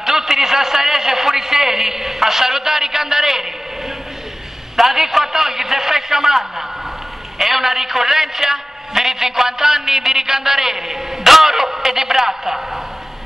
tutti i sassaresi e fuoristieri a salutare i candareri. Da di qua togli se fescia manna. È una ricorrenza dei 50 anni di ricandareri, d'oro e di bratta.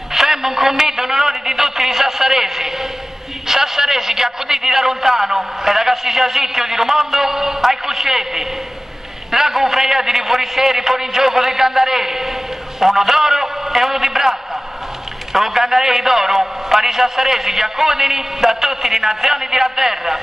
Femmo un convito in onore di tutti i sassaresi. Sassaresi che accuditi da lontano e da Cassia Sitio di Rumondo ai Cuscetti. La confreiati di fuoristieri pone in gioco dei candareri, uno d'oro e uno di bratta. Lo candarei d'oro per i sassaresi che accudini da tutte le nazioni della terra.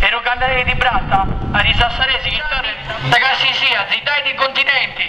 E lo candarei di bratta a i sassaresi che tornano da Cassisia, dai dei continenti.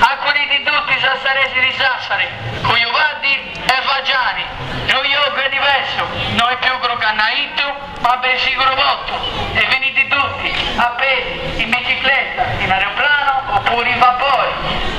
Accuditi tutti i sassaresi di Sassari, con Iuvadi e Fagiani. Lo yoga è diverso, non è più con cannaito, ma per sicuro botto. E venite tutti, appesi, in bicicletta, in aeroplano oppure in vapore.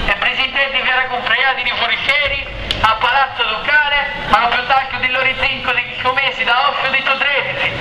E presentetevi vera confreiati di fuoristieri a Palazzo Ducale, non più tanto di loro cinque di commessi da Offio di 13.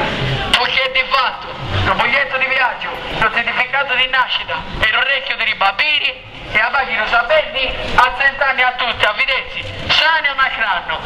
Perché di fatto, lo biglietto di viaggio, lo certificato di nascita e l'orecchio dei bambini e a pagino sapenti a 30 anni a tutti, a vedessi, sani e macranno.